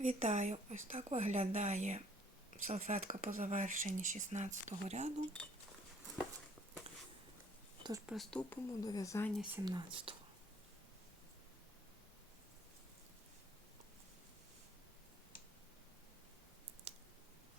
Вітаю! Ось так виглядає салфетка по завершенні 16 ряду. Тож приступимо до в'язання 17-го.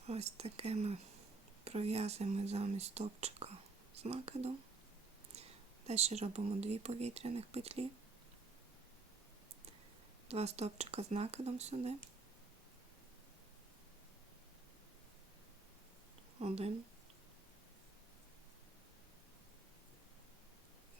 Ось таке ми пров'язуємо замість стопчика з накидом. Далі робимо дві повітряних петлі, два стопчика з накидом сюди. Один.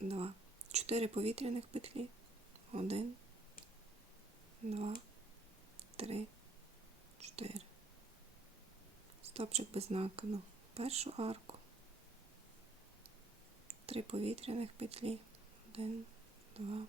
Два. Чотири повітряних петлі. Один. Два. Три. Чотири. Стопчик без накиду. Першу арку. Три повітряних петлі. Один, два,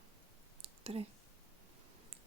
три.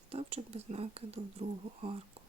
Стопчик без накиду другу арку.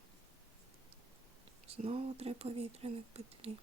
Знову три повітряних петлі.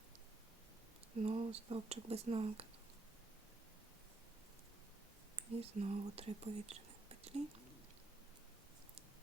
Знову стовпчик без накиду. І знову три повітряних петлі.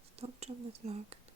Стовпчик без накиду.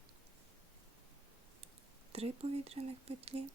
Три повітряних петлі.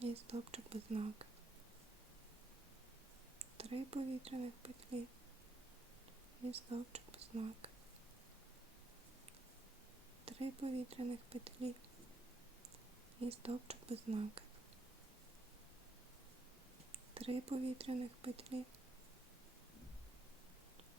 І стовпчик без накиду. Три повітряних петлі. І стовпчик без накиду. Три повітряних петлі. І стовпчик без накиду три повітряних петлі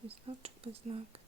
і стовпчик без знаку.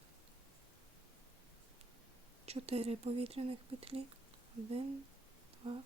Чотири повітряних петлі. Один, два,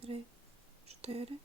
три, чотири.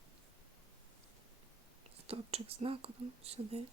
Стопчик з сюди.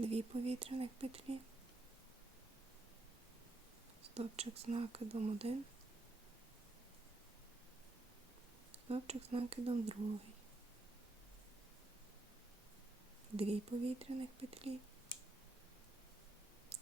Дві повітряних петлі. Стовпчик з накидом один. Стовпчик з накидом другий. Дві повітряних петлі.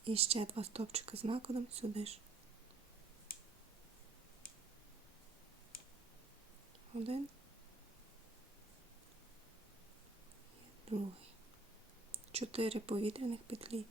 І ще два стовпчика з накидом сюди ж. Один. І другий. Чотири повітряних петлі.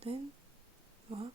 Один, два,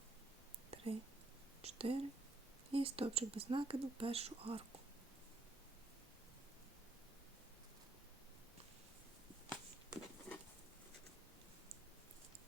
три, чотири. І стовпчик без накиду першу арку.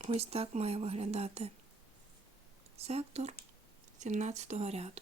Ось так має виглядати сектор 17 ряду.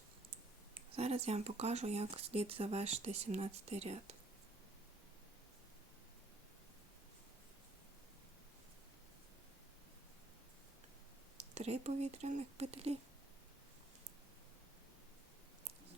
Зараз я вам покажу, як слід завершити 17 ряд. Три повітряних петлі,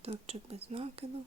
стовпчик без накиду,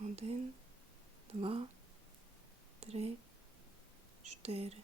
один, два, три, чотири.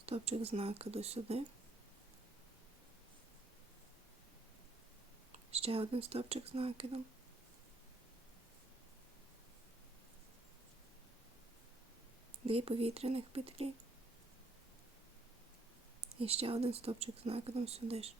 Стовпчик з накиду сюди. Ще один стовпчик з накидом. Дві повітряних петлі. І ще один стовпчик з накидом сюди ж.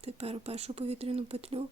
Тепер у першу повітряну петлю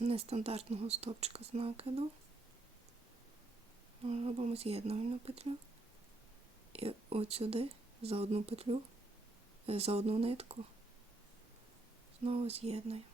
нестандартного стовпчика з накиду. Робимо з'єднувальну петлю. І от сюди за одну петлю, за одну нитку знову з'єднуємо.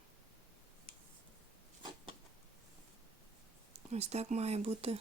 Ось так має бути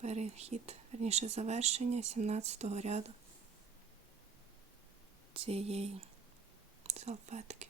перехід, верніше завершення 17-го ряду цієї салфетки.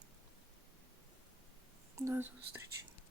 До зустрічі!